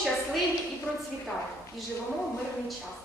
щасливі і процвітали, і живемо в мирний час.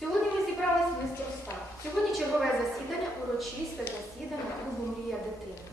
Сьогодні ми зібралися неспроста. Сьогодні чергове засідання, урочисте засідання клубу Мрія дитини.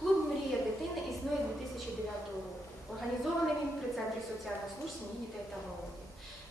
Клуб Мрія дитини існує з 2009 року. Організований він при Центрі соціальних служб сім'ї дітей та молоді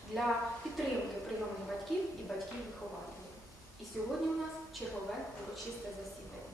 для підтримки прийомних батьків і батьків-вихователів. І сьогодні у нас чергове урочисте засідання.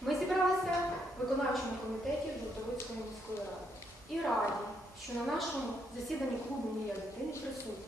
Ми зібралися в виконавчому комітеті Жовтовицької міської ради і раді, що на нашому засіданні клубу Мрія дитини присутні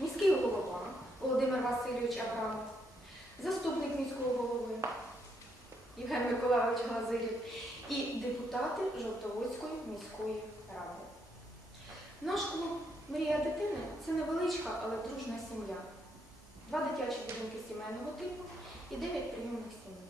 міський голова Володимир Васильович Абрамов, заступник міського голови Євген Миколайович Газирів і депутати Жовтоводської міської ради. Наш клуб Мрія дитини це невеличка, але дружна сім'я. Два дитячі будинки сімейного типу і 9 прийомних сімей.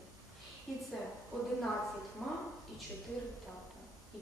І це 11 мам і 4 тата,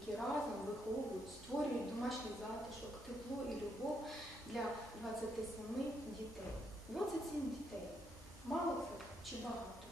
які разом виховують, створюють домашній затишок, тепло і любов для 27 дітей. 27 дітей. Мало це чи багато?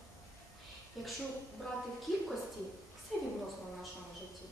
Якщо брати в кількості, все відносно в нашому житті.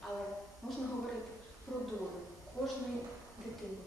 Але можна говорити про долю кожної дитини,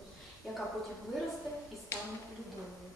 яка потім виросте і стане людиною.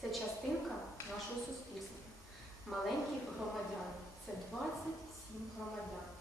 Це частинка нашого суспільства. Маленькі громадяни. Це 27 громадян.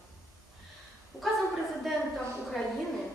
Президента України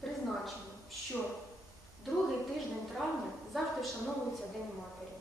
призначено, що другий тиждень травня завжди вшановується День матері,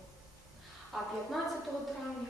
а 15 травня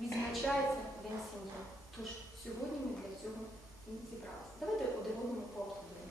відзначається День сім'ї. Тож сьогодні ми для цього і зібралися. Давайте один одному поаплодуємо.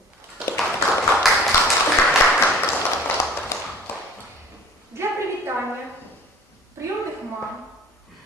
Для привітання прийомних мам,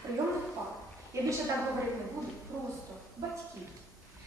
прийомних пап. Я більше так говорити не буду, просто батьків.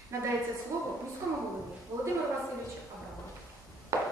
Надається слово міському голові Володимиру Васильовичу Абрамову.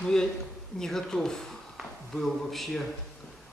Ну, я не готов был вообще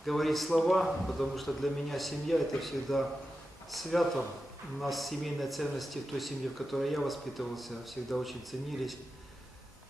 говорить слова, потому что для меня семья это всегда свято. У нас семейные ценности в той семье, в которой я воспитывался, всегда очень ценились.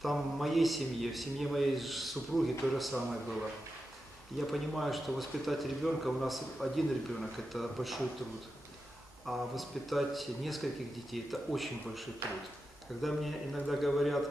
Там в моей семье, в семье моей супруги то же самое было. Я понимаю, что воспитать ребенка, у нас один ребенок – это большой труд, а воспитать нескольких детей – это очень большой труд. Когда мне иногда говорят,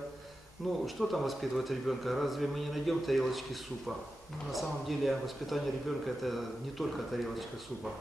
ну, что там воспитывать ребенка? Разве мы не найдем тарелочки супа? Ну, на самом деле воспитание ребенка это не только тарелочка супа.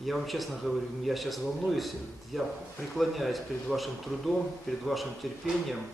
Я вам честно говорю, я сейчас волнуюсь, я преклоняюсь перед вашим трудом, перед вашим терпением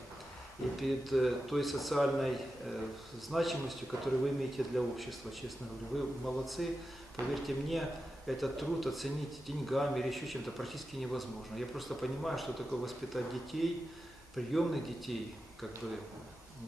и перед э, той социальной э, значимостью, которую вы имеете для общества, честно говорю. Вы молодцы, поверьте мне, этот труд оценить деньгами или еще чем-то практически невозможно. Я просто понимаю, что такое воспитать детей, приемных детей, как бы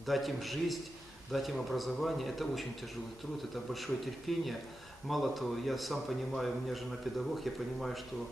дать им жизнь, дать им образование, это очень тяжелый труд, это большое терпение. Мало того, я сам понимаю, у меня жена педагог, я понимаю, что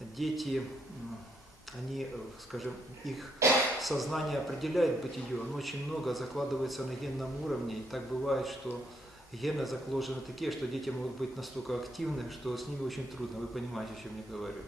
дети, они, э, скажем, их сознание определяет бытие, но очень много закладывается на генном уровне, и так бывает, что гены закложены такие, что дети могут быть настолько активны, что с ними очень трудно, вы понимаете, о чем я говорю.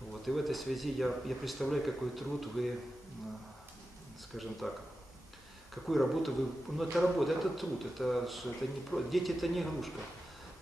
Вот. И в этой связи я, я представляю, какой труд вы, э, скажем так, какую работу вы... Ну, это работа, это труд, это, это не про... Дети это не игрушка.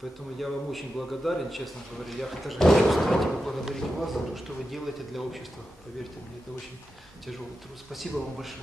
Поэтому я вам очень благодарен, честно говоря. Я даже хочу встать и поблагодарить вас за то, что вы делаете для общества. Поверьте мне, это очень тяжелый труд. Спасибо вам большое.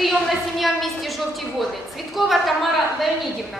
Прийомна сім'я в місті Жовті Води. Свідкова Тамара Леонідівна.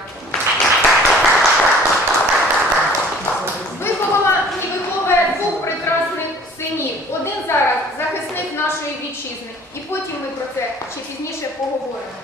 Виховала і виховує двох прекрасних синів. Один зараз захисник нашої вітчизни. І потім ми про це ще пізніше поговоримо.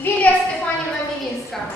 Лілія Стефанівна Мілінська.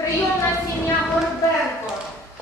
Прийомна сім'я Горбенко.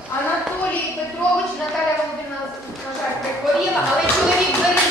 Анатолій Петрович, Наталя Володимирна, на жаль, приховіла, але чоловік береже,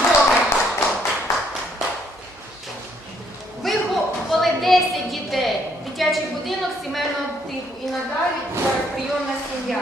вдома. Виховали 10 дітей. Дитячий будинок сімейного типу і надалі прийомна сім'я.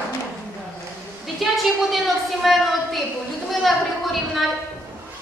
Дитячий будинок сімейного типу Людмила Григорівна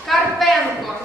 Карпенко.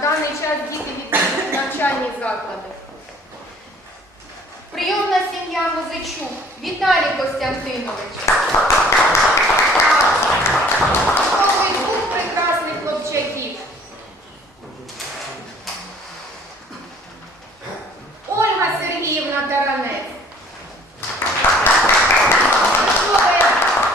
даний час діти відвідують навчальні заклади. Прийомна сім'я Музичук Віталій Костянтинович.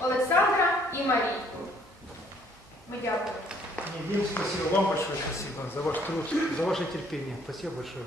Олександра і Марійку. Ми дякуємо. Дим, спасибо вам большое, спасибо за ваш труд, за ваше терпение. Спасибо большое.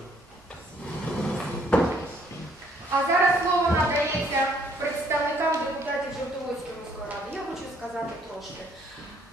А зараз слово надається представникам депутатів Жовтоводської міської ради. Я хочу сказати трошки.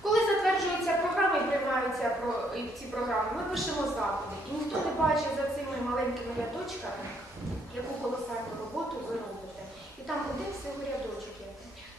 Коли затверджуються програми і приймаються про і ці програми, ми пишемо заходи, і ніхто не бачить за цими маленькими рядочками, яку колосальну роботу ви робите. І там один всього рядочок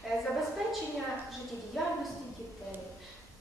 Забезпечення життєдіяльності дітей,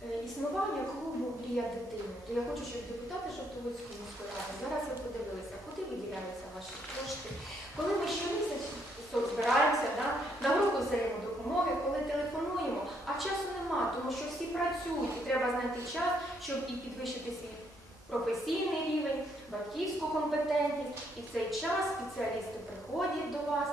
е, існування клубу Мрія дитини. Я хочу, щоб депутати Жовтоводської міської зараз ви подивилися, куди виділяються ваші кошти. Коли ми щомісяць збираємося да, на групу взаємодопомоги, коли телефонуємо, а часу нема, тому що всі працюють і треба знайти час, щоб і підвищити свій професійний рівень, батьківську компетентність. І в цей час спеціалісти приходять до вас,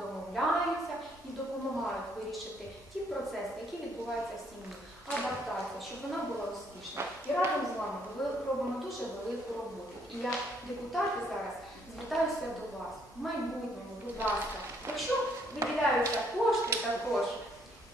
домовляються і допомагають вирішити ті процеси, які відбуваються в сім'ї. Адаптація, щоб вона була успішна. І разом з вами ми робимо дуже велику роботу. І я, депутати, зараз звертаюся до вас в майбутньому, будь ласка. Якщо виділяються кошти також,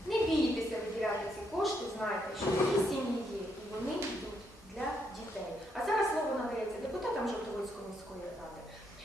не бійтеся виділяти ці кошти, знайте, що всі сім'ї є і вони йдуть для дітей. А зараз слово надається депутатам Жовтоводської міської ради.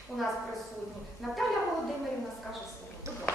У нас присутні Наталя Володимирівна скаже слово. Будь.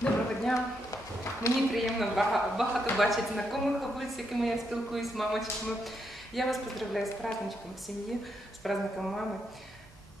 Доброго дня. Мені приємно багато бачити знайомих облиць, з якими я спілкуюсь з мамочками. Я вас поздравляю з праздничком сім'ї, з праздником мами.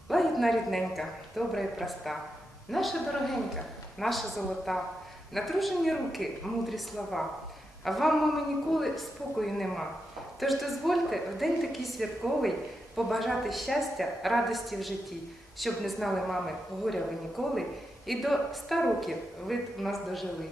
Лагідна рідненька, добра і проста. Наша дорогенька, наша золота, натружені руки, мудрі слова. А вам, мами, ніколи спокою нема. Тож дозвольте в день такий святковий побажати щастя, радості в житті, щоб не знали мами горя ви ніколи, і до 100 років ви нас дожили.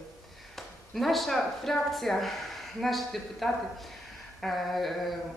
Наша фракція, наші депутати е, е,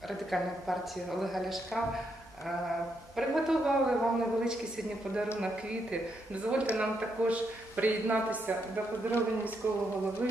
радикальної партії Олега Ляшка е, приготували вам невеличкий сьогодні подарунок квіти. Дозвольте нам також приєднатися до поздоровлень міського голови,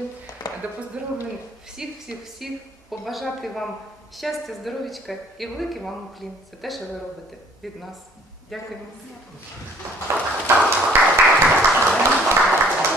до поздоровлень всіх, всіх, всіх, побажати вам щастя, здоров'ячка і великий вам уклін. Це те, що ви робите від нас. Дякуємо.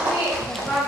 Коли вас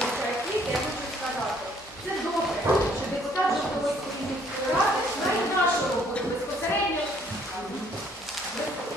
вітають квіти, я хочу сказати, це добре, що депутат Жовтоводської міської ради знає нашу роботу безпосередньо,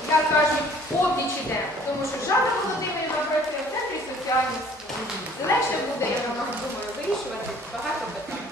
як кажуть, обіч іде. Тому що Жанна Володимирівна працює в центрі соціальних служб. І Легше буде, я вам думаю, вирішувати багато питань.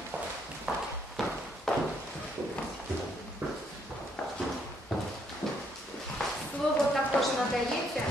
Слово також надається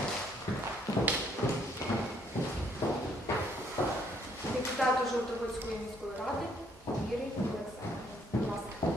депутату Жовтоводської міської ради Вірі Олександрівні. Будь.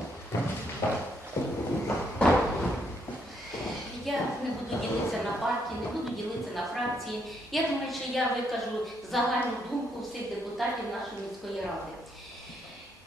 Я не буду ділитися на партії, не буду ділитися на фракції. Я думаю, що я викажу загальну думку всіх депутатів нашої міської ради.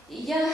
Я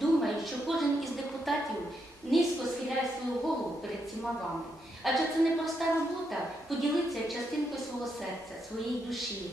думаю, що кожен із депутатів низько схиляє свою голову перед всіма вами. Адже це не проста робота поділитися частинкою свого серця, своєї душі,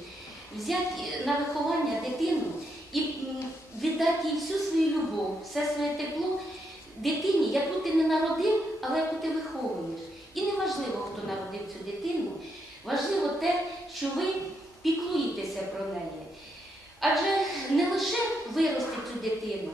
взяти на виховання дитину і віддати їй всю свою любов, все своє тепло дитині, яку ти не народив, але яку ти виховуєш. І не важливо, хто народив цю дитину, важливо те, що ви піклуєтеся про неї. Адже не лише вирости цю дитину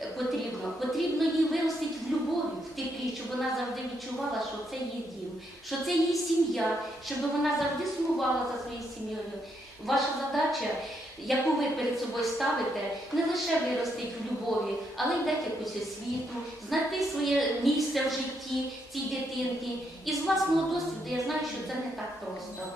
е, потрібно, потрібно її виростити в любові, в теплі, щоб вона завжди відчувала, що це її дім, що це її сім'я, щоб вона завжди сумувала за своєю сім'єю. Ваша задача яку ви перед собою ставите, не лише виростить в любові, але й дати якусь освіту, знайти своє місце в житті цій дитинки. І з власного досвіду я знаю, що це не так просто.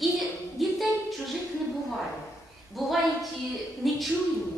І дітей чужих не буває. Бувають нечуйні,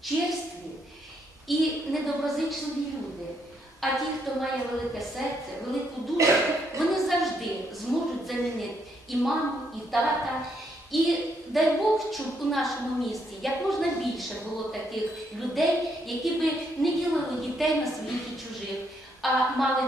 черстві і недоброзичливі люди. А ті, хто має велике серце, велику душу, вони завжди зможуть замінити і маму, і тата. І дай Бог, щоб у нашому місті як можна більше було таких людей, які би не ділили дітей на своїх і чужих, а мали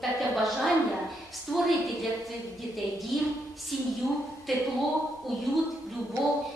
таке бажання створити для цих дітей дім, сім'ю, тепло, уют, любов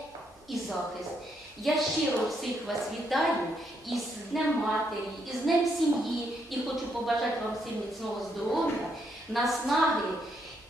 і захист. Я щиро всіх вас вітаю із Днем Матері, із Днем сім'ї і хочу побажати вам всім міцного здоров'я, наснаги.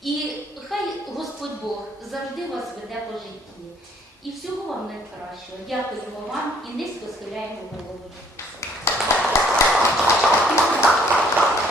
І хай Господь Бог завжди вас веде по житті. І всього вам найкращого. Дякуємо вам і низько схиляємо голову.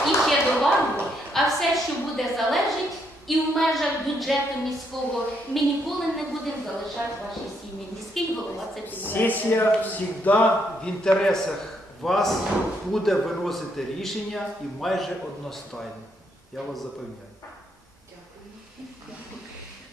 І ще добавлю, а все, що буде залежить, і в межах бюджету міського, ми ніколи не будемо залишати ваші сім'ї. Міський голова це підтверджує. Сесія завжди в інтересах вас буде виносити рішення і майже одностайно. Я вас запевняю.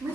Ми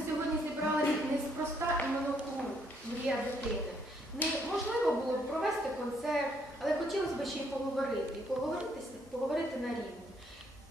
зібрали неспроста іменно клуб Мрія дитини. Неможливо було б провести концерт, але хотілося б ще й поговорити. І поговорити, поговорити на рівні.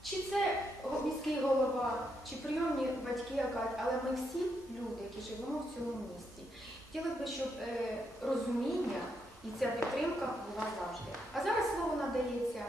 Чи це міський голова, чи прийомні батьки, яка, але ми всі люди, які живемо в цьому місті. Хотіли б, щоб е, розуміння і ця підтримка була завжди. А зараз слово надається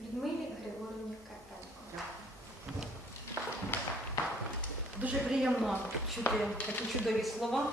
Людмилі Григорівні Карпенко. Дуже приємно чути такі чудові слова.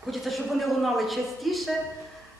Хочеться, щоб вони лунали частіше.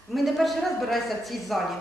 Ми не перший раз збираємося в цій залі.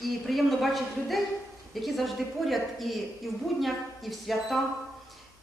І приємно бачити людей, які завжди поряд і, і в буднях, і в свята.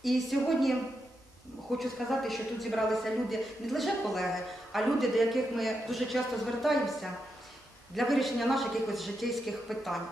І сьогодні хочу сказати, що тут зібралися люди не лише колеги, а люди, до яких ми дуже часто звертаємося для вирішення наших якихось життєйських питань.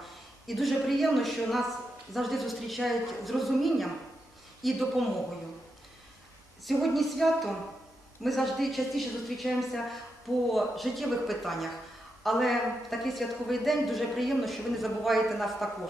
І дуже приємно, що нас завжди зустрічають з розумінням і допомогою. Сьогодні свято. Ми завжди частіше зустрічаємося по життєвих питаннях, але такий святковий день дуже приємно, що ви не забуваєте нас також.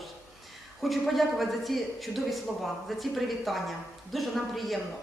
Хочу подякувати за ці чудові слова, за ці привітання. Дуже нам приємно.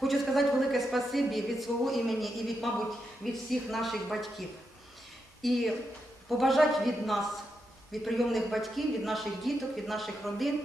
Хочу сказати велике спасибі від свого імені і від, мабуть, від всіх наших батьків. І побажати від нас, від прийомних батьків, від наших діток, від наших родин,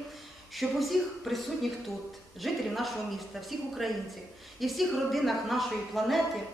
щоб у всіх присутніх тут, жителів нашого міста, всіх українців і всіх родинах нашої планети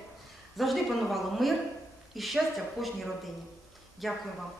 завжди панувало мир і щастя в кожній родині. Дякую вам.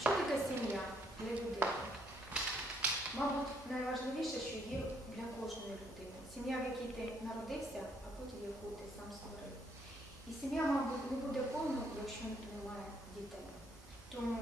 Що таке сім'я для людини? Мабуть, найважливіше, що є для кожної людини. Сім'я, в якій ти народився, а потім яку ти сам створив. І сім'я, мабуть, не буде повною, якщо немає дітей. Тому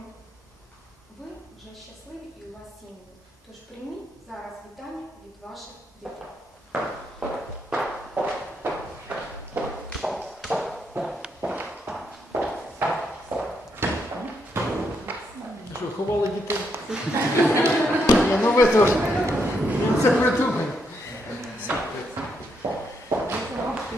ви вже щасливі і у вас сім'ї. Тож прийміть зараз вітання від ваших дітей. Ховали дітей? Ну ви теж. Це придумав.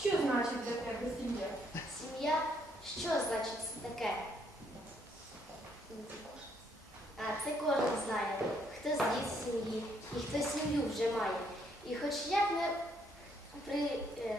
Що значить для тебе сім'я? Сім'я, що значить це таке? А це кожен знає, хто з'їзд з сім'ї, і хто сім'ю вже має. І хоч як не при е,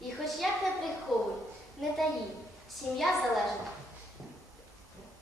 і хоч як не приховуй, не таї, сім'я залежить.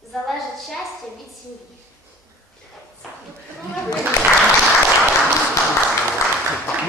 Залежить щастя від сім'ї.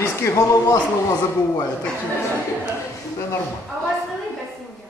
Міський голова слова забуває. Так це нормально. А у вас велика сім'я?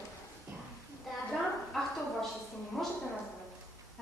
Так. Да? А хто в вашій сім'ї? Можете назвати?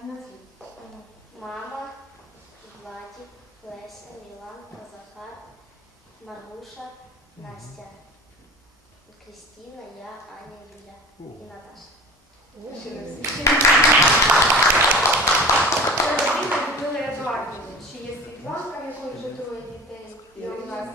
А назвіть. Мама, Владик, Леся, Міланка, Захар, Маргуша, Настя, Кристина, я, Аня, Юля і Наташа. Це родина Людмили Едуардівни. Чи є Світланка, якої вже троє дітей. І у нас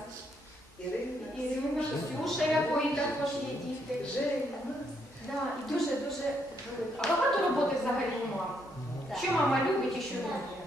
Ірина, Ірина, Ксюша, якої також є діти. Женя. Да, і дуже-дуже. А багато роботи взагалі у мами. Що мама любить і що не любить?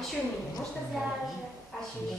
А що ні? Можете сказати? В'яже, А що ще?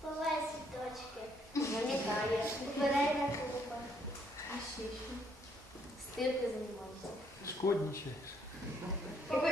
плаває цвіточки, замітає, вбирає на кухо, А ще що? Стирки займається. Шкодничаешь. Як ви,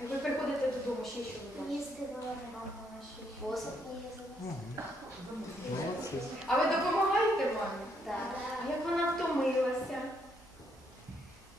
як ви приходите додому, ще що ви робите? їсти варить, посуд миє за вас. Молодцы. А ви допомагаєте мамі? Так. А як вона втомилася?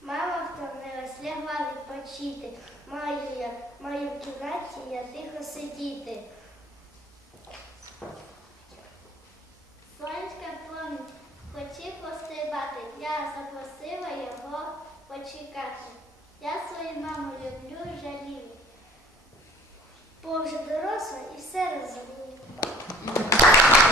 Мама втомилась, лягла відпочити. Маю я, маю в кімнаті я тихо сидіти. Сонечка плон хотів пострибати, я запросила його почекати. Я свою маму люблю жалію. Бо вже доросла і все розумію.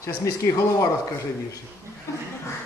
Сейчас міський голова расскажет віршик.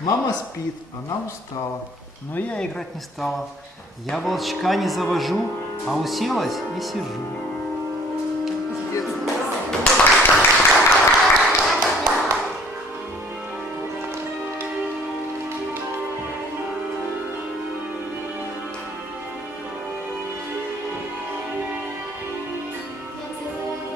Мама спит, она устала, но я играть не стала. Я волчка не завожу, а уселась и сижу.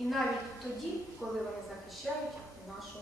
І навіть тоді, коли вони захищають нашу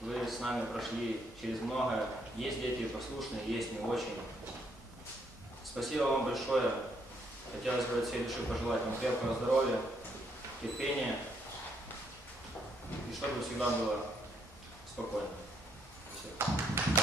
Вы с нами прошли через многое. Есть дети послушные, есть не очень. Спасибо вам большое. Хотелось бы от всей души пожелать вам крепкого здоровья, терпения и чтобы всегда было спокойно. Всё.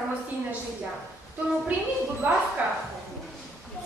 Самостійне життя. Тому прийміть, будь ласка,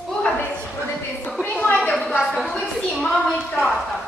спогади про дитинство. Приймайте, будь ласка, бо ви всі, мама і тата.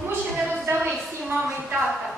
Тому що не роздали всі мами і тата.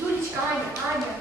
Юлічка, Аня, Аня.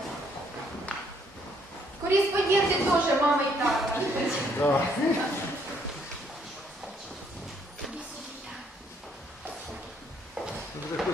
Кореспонденти теж мама і тата.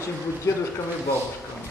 Захотим быть дедушками и бабушками.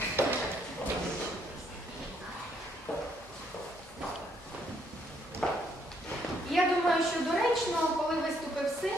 Я думаю, що доречно, коли виступив син,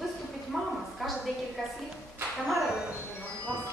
виступить мама, скаже декілька слів. Тамара Леонідівна, будь ласка.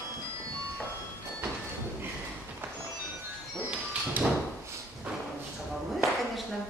Волнуюсь, звісно.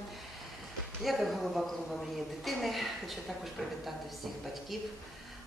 Я, як голова клубу «Мрія дитини», хочу також привітати всіх батьків.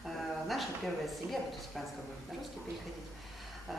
Э, Наша первая семья, буду с украинского на русский переходить, э,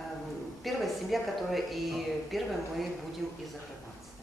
первая семья, которая и первой мы будем и закрываться.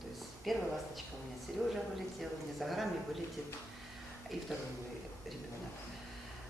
То есть первая ласточка у меня Сережа вылетел, не за горами вылетит и второй мой ребенок.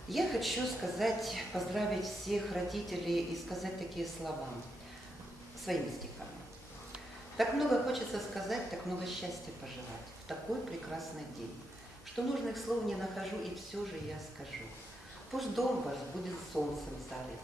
Я хочу сказать, поздравить всех родителей и сказать такие слова своими стихами. Так много хочется сказать, так много счастья пожелать в такой прекрасный день, что нужных слов не нахожу, и все же я скажу. Пусть дом ваш будет солнцем залит,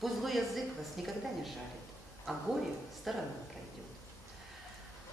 пусть злой язык вас никогда не жалит, а горе стороной пройдет.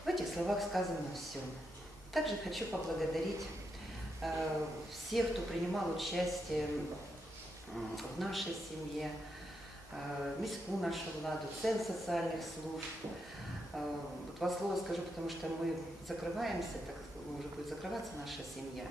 В этих словах сказано все. Также хочу поблагодарить э, всех, кто принимал участие в нашей семье, э, міську нашу владу, центр социальных служб, Э, Два слова скажу, потому что мы закрываемся, так уже будет закрываться наша семья,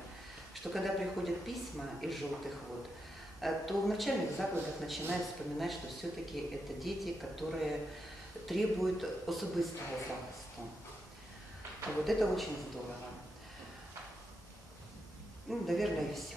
что когда приходят письма из желтых вод, то в начальных закладах начинают вспоминать, что все-таки это дети, которые требуют особистого захисту. Вот это очень здорово. Ну, наверное, и все.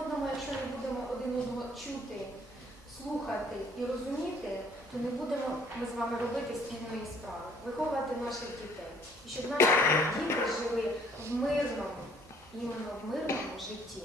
будемо, якщо ми будемо один одного чути, слухати і розуміти, то не будемо ми з вами робити спільної справи, виховувати наших дітей. І щоб наші діти жили в мирному, іменно в мирному житті.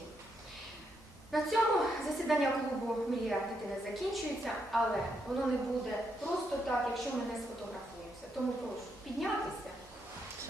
На цьому засідання клубу Мрія дитини закінчується, але воно не буде просто так, якщо ми не сфотографуємося. Тому прошу піднятися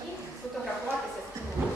і сфотографуватися з кіною.